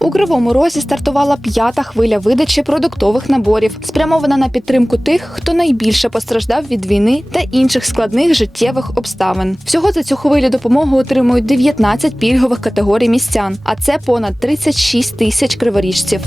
У Кривому Розі стартувала п'ята хвиля видачі продуктових наборів, спрямована на підтримку тих, хто найбільше постраждав від війни та інших складних життєвих обставин. Всього за цю хвилю допомогу отримують 19 пільгових категорій містян, а це понад 36 тисяч криворіжців.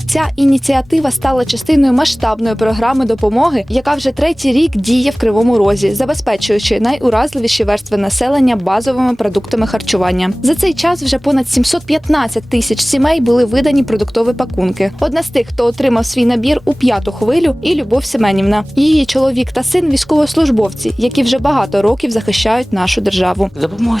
Ця ініціатива стала частиною масштабної програми допомоги, яка вже третій рік діє в Кривому Розі, забезпечуючи найуразливіші верстви населення базовими продуктами харчування. За цей час вже понад 715 тисяч сімей були видані продуктові пакунки. Одна з тих, хто отримав свій набір у п'яту хвилю, і Любов Семенівна. Її чоловік та син військовослужбовці, які вже багато років захищають нашу державу. Допомога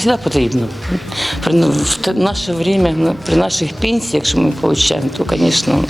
завжди потрібна. При, наше время, при наших пенсіях, якщо ми отримуємо, то, звісно,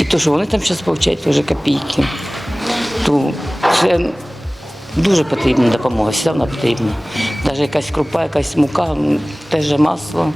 і то, що вони там зараз получають вже копійки, то це дуже потрібна допомога, все вона потрібна. Навіть якась крупа, якась мука, теж масло.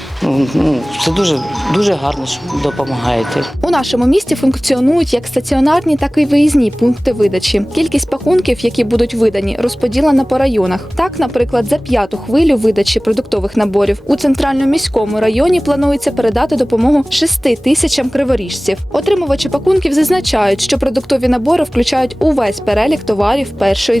Ну, це дуже, дуже гарно, що допомагаєте. У нашому місті функціонують як стаціонарні, так і виїзні пункти видачі. Кількість пакунків, які будуть видані, розподілена по районах. Так, наприклад, за п'яту хвилю видачі продуктових наборів у центральному міському районі планується передати допомогу 6 тисячам криворіжців. Отримувачі пакунків зазначають, що продуктові набори включають увесь перелік товарів першої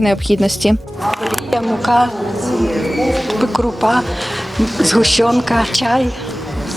необхідності. Мука, крупа, згущенка, чай.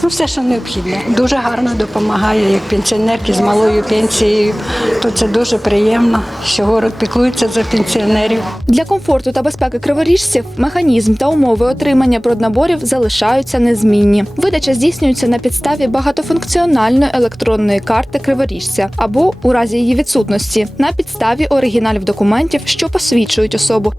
Ну, все, що необхідне. Дуже гарно допомагає, як пенсіонерки з малою пенсією. То це дуже приємно, що город піклується за пенсіонерів. Для комфорту та безпеки криворіжців механізм та умови отримання проднаборів залишаються незмінні. Видача здійснюється на підставі багатофункціональної електронної карти криворіжця або у разі її відсутності на підставі оригіналів документів, що посвідчують особу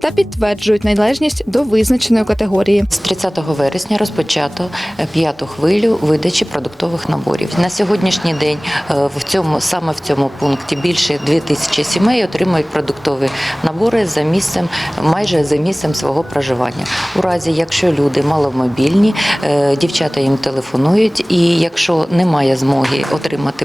та підтверджують належність до визначеної категорії. З 30 вересня розпочато е, п'яту хвилю видачі продуктових наборів. На сьогоднішній день е, в цьому саме в цьому пункті більше 2 тисячі сімей отримують продуктові набори за місцем, майже за місцем свого проживання. У разі, якщо люди маломобільні, е, дівчата їм телефонують, і якщо немає змоги отримати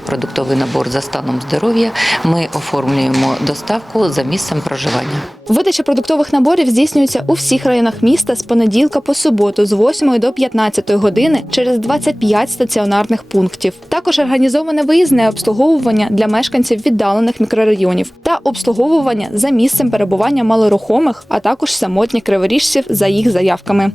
продуктовий набор за станом здоров'я, ми оформлюємо доставку за місцем проживання. Видача продуктових наборів здійснюється у всіх районах міста з понеділка по суботу з 8 до 15 години через 25 стаціонарних пунктів. Також організоване виїзне обслуговування для мешканців віддалених мікрорайонів та обслуговування за місцем перебування малорухомих, а також самотніх криворіжців за їх заявками.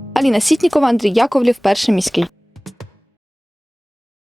Аліна Сітнікова, Андрій Яковлів, перший міський.